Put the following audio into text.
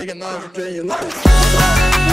Taking off, drain your.